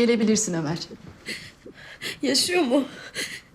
Gelebilirsin Ömer. Yaşıyor mu?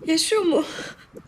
Yaşıyor mu?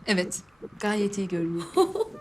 Evet, gayet iyi görünüyor.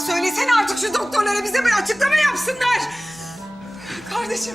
söylesene artık şu doktorlara bize bir açıklama yapsınlar. Kardeşim.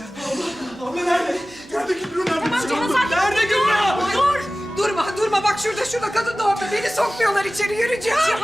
Abla nerede? Nerede Gübrü nerede? Tamam canım sakin. Nerede Gübrü? Dur. Durma durma bak şurada şurada kadın da orada. Beni sokmuyorlar içeri yürü Cihan.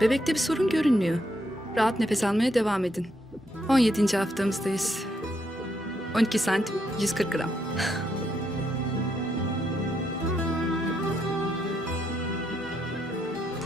Bebekte bir sorun görünmüyor. Rahat nefes almaya devam edin. 17. haftamızdayız. 12 santim, 140 gram.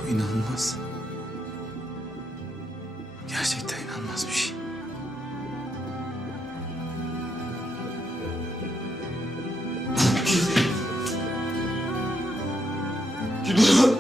İnanılmaz. Gerçekten inanılmaz bir şey. Güdürü,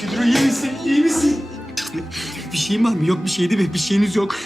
Güdürü iyi misin? İyi misin? Bir şeyin var mı? Yok bir şey değil mi? Bir şeyiniz yok.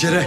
Dışarı.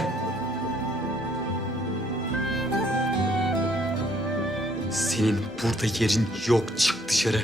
Senin burada yerin yok. Çık dışarı.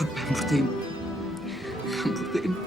Bak ben buradayım. Ben buradayım.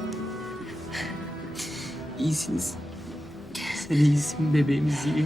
İyisiniz. Sen iyisin, bebeğimiz iyi.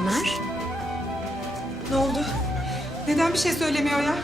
Ömer? Ne oldu? Neden bir şey söylemiyor ya?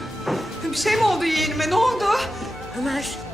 Bir şey mi oldu yeğenime ne oldu? Ömer.